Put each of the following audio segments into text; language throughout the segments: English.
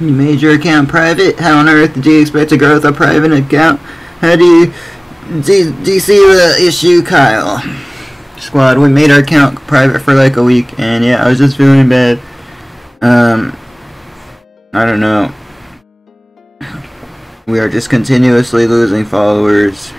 You made your account private? How on earth do you expect to grow with a private account? How do you... Do, do you see the issue, Kyle? Squad, we made our account private for like a week, and yeah, I was just feeling bad. Um... I don't know. We are just continuously losing followers.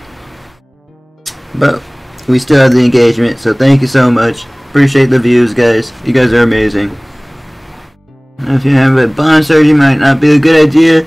But we still have the engagement, so thank you so much. Appreciate the views, guys. You guys are amazing. If you have a bond surgery, might not be a good idea.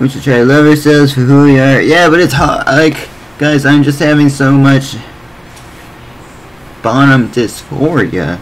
We should try to love ourselves for who we are. Yeah, but it's hot. Like, guys, I'm just having so much bottom dysphoria.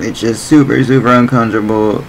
It's just super, super uncomfortable.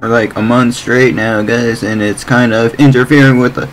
For like a month straight now, guys, and it's kind of interfering with the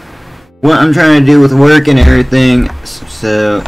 what I'm trying to do with work and everything. So,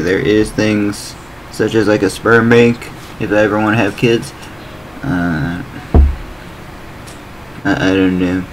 there is things such as like a sperm bank if I ever want to have kids. Uh, I, I don't know.